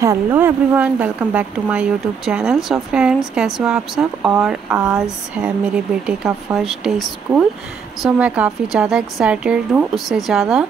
Hello everyone welcome back to my YouTube channel so friends कैसे हो आप सब? और आज है मेरे बेटे का फ़र्स्ट डे स्कूल सो मैं काफ़ी ज़्यादा एक्साइटेड हूँ उससे ज़्यादा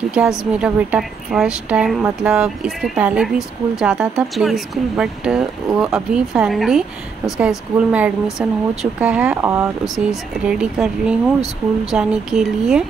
क्योंकि आज मेरा बेटा फ़र्स्ट टाइम मतलब इसके पहले भी स्कूल जाता था प्ले स्कूल बट वो अभी फाइनली उसका स्कूल में एडमिशन हो चुका है और उसे रेडी कर रही हूँ स्कूल जाने के लिए।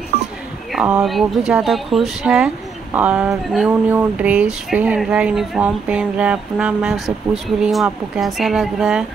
और वो भी ज़्यादा खुश है। और न्यू न्यू ड्रेस पहन रहा है, यूनिफॉर्म पहन रहा है, अपना मैं उससे पूछ भी रही हूँ, आपको कैसा लग रहा है?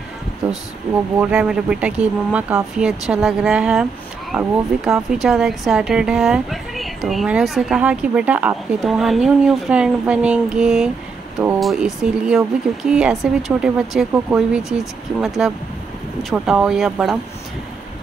तो वो बोल रहा है, मेरे बेटा कि मम्मा काफ़ी अच्छा लग रहा है और वो भी काफ़ी ज़्यादा एक्साइटेड है। तो मैंने उससे कहा कि, बेटा, आपके तो वहाँ न्यू न्यू फ्रेंड बनेंगे। तो इसीलिए वो भी, क्योंकि ऐसे भी छोटे बच्चे को कोई भी चीज़ की मतलब छोटा हो या बड़ा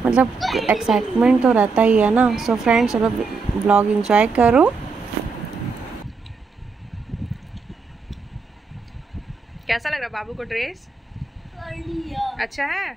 मतलब एक्साइटमेंट तो रहता ही है ना। सो फ्रेंड्स चलो ब्लॉग इंजॉय करो। कैसा लग रहा बाबू को ड्रेस अच्छा है?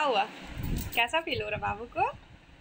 हुआ? कैसा फील हो रहा बाबू को?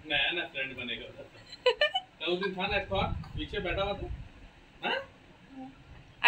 नया ना फ्रेंड बनेगा। कल दिन था ना पीछे बैठा हुआ था।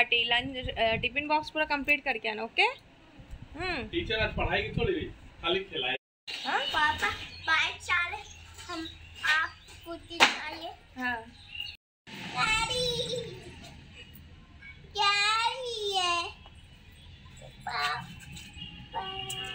अटी लंच टिफ़िन बॉक्स पूरा कंप्लीट करके आना ओके हम्म। टीचर आज पढ़ाई की थोड़ी खाली खिलाए हाँ पापा बाइक चाले हम आप कुछ चाहिए हाँ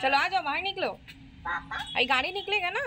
चलो आ जाओ बाहर निकलो। अरे गाड़ी निकलेगा ना?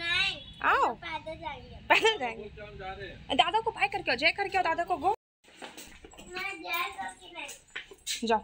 नहीं आओ। पैदल जाएँगे। पैदल जाएँगे। दादा को बाय करके जय करके आओ दादा को गो। जाओ।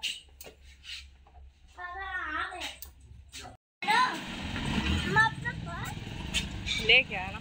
ले आना।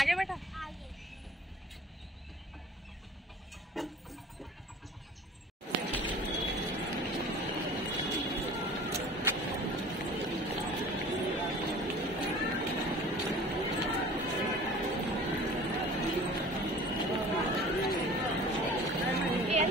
आगे बेटा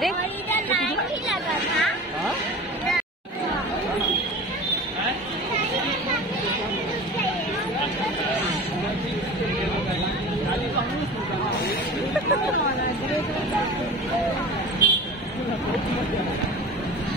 देख।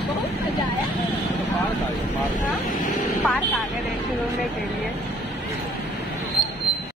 बहुत मज़ा पार्क